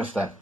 están?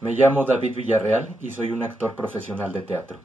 Me llamo David Villarreal y soy un actor profesional de teatro.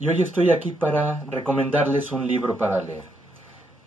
Y hoy estoy aquí para recomendarles un libro para leer.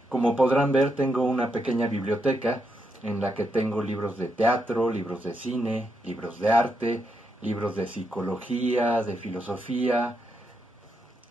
Como podrán ver, tengo una pequeña biblioteca en la que tengo libros de teatro, libros de cine, libros de arte, libros de psicología, de filosofía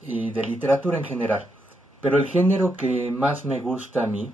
y de literatura en general. Pero el género que más me gusta a mí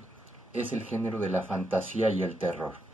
es el género de la fantasía y el terror.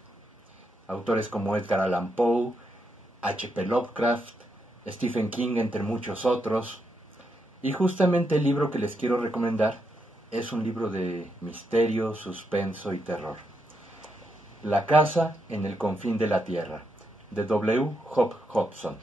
Autores como Edgar Allan Poe, H.P. Lovecraft, Stephen King, entre muchos otros. Y justamente el libro que les quiero recomendar es un libro de misterio, suspenso y terror. La casa en el confín de la tierra, de W. Hop Hobson.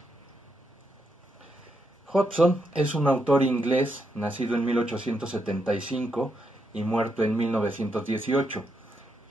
Hobson es un autor inglés nacido en 1875 y muerto en 1918,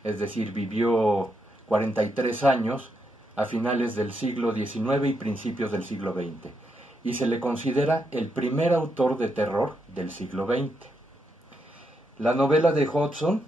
es decir, vivió 43 años a finales del siglo XIX y principios del siglo XX, y se le considera el primer autor de terror del siglo XX. La novela de Hudson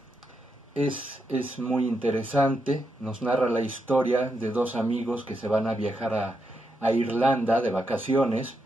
es, es muy interesante, nos narra la historia de dos amigos que se van a viajar a, a Irlanda de vacaciones,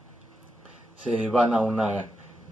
se van a una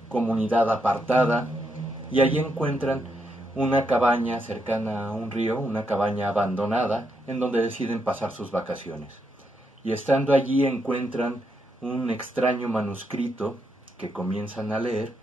comunidad apartada y allí encuentran una cabaña cercana a un río, una cabaña abandonada, en donde deciden pasar sus vacaciones. Y estando allí encuentran un extraño manuscrito que comienzan a leer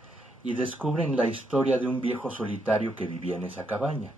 y descubren la historia de un viejo solitario que vivía en esa cabaña.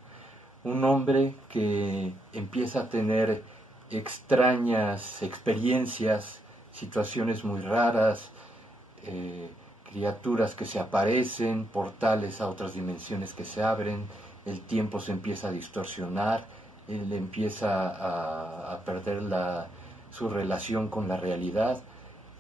Un hombre que empieza a tener extrañas experiencias, situaciones muy raras, eh, criaturas que se aparecen, portales a otras dimensiones que se abren, el tiempo se empieza a distorsionar, él empieza a, perder la, su relación con la realidad.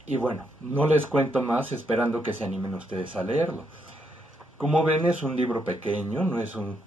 Y bueno, no les cuento más esperando que se animen ustedes a leerlo. Como ven es un libro pequeño, no es un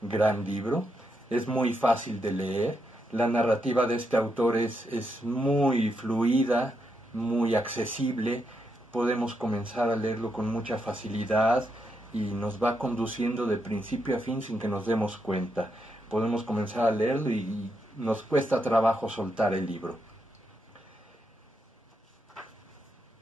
gran libro, es muy fácil de leer, la narrativa de este autor es, es muy fluida, muy accesible, podemos comenzar a leerlo con mucha facilidad y nos va conduciendo de principio a fin sin que nos demos cuenta. Podemos comenzar a leerlo y nos cuesta trabajo soltar el libro.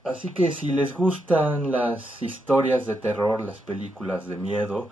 Así que si les gustan las historias de terror, las películas de miedo,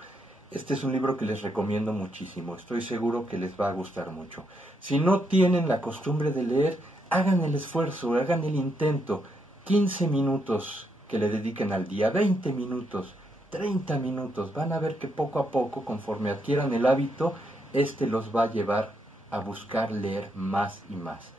este es un libro que les recomiendo muchísimo. Estoy seguro que les va a gustar mucho. Si no tienen la costumbre de leer, hagan el esfuerzo, hagan el intento 15 minutos que le dediquen al día, 20 minutos, 30 minutos, van a ver que poco a poco, conforme adquieran el hábito, este los va a llevar a buscar leer más y más.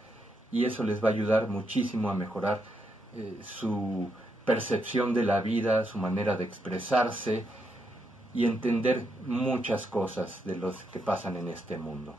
Y eso les va a ayudar muchísimo a mejorar eh, su percepción de la vida, su manera de expresarse y entender muchas cosas de los que pasan en este mundo.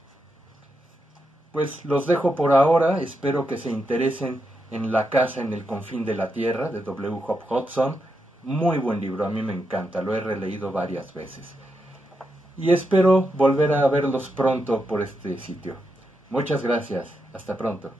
Pues los dejo por ahora, espero que se interesen en La casa en el confín de la tierra de W. Hop Hudson. Muy buen libro, a mí me encanta, lo he releído varias veces. Y espero volver a verlos pronto por este sitio. Muchas gracias, hasta pronto.